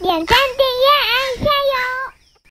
点赞、订阅、爱心。